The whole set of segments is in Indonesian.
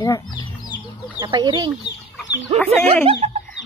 Yan. Apa iring? Asa iring?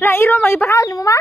Lah iro magipakaon mo ma?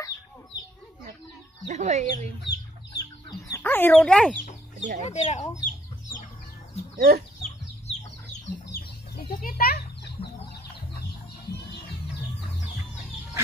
Apa iring? Ah, iro di ay. Oh, dila oh. Eh. Dito kita.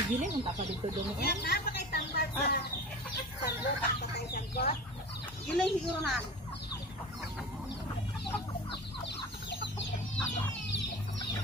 Gini kung pa dito dun. Yan na pa kay tambal sa sandot pa kay sandot. Ilang siguro na.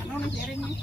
Ano si iring ni?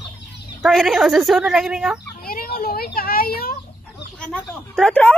To iring o susunod lang iring o. Iring uloy kaayo. Upo na to. Tro tro.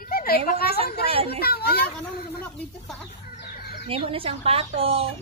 Ika na ipakaon dre Ayan, ano na manok dito pa. Nemo na siyang pato.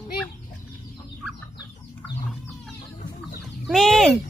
Ming.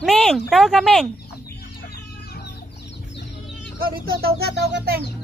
Ming, tawag ka. Ikaw dito, tawag ka, tawag ka, Teng.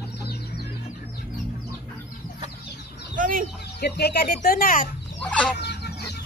Kami. Cute kay ka dito, Nat.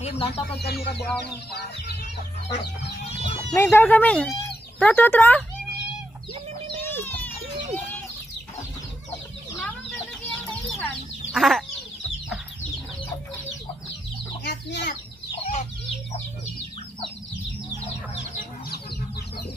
Ayun lang, tapag kami kaya ang naihan. Ah, Nyat, nyat.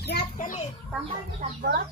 Nyat, kali. Sabot.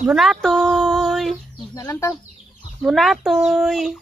Bunatoy! Bunatoy!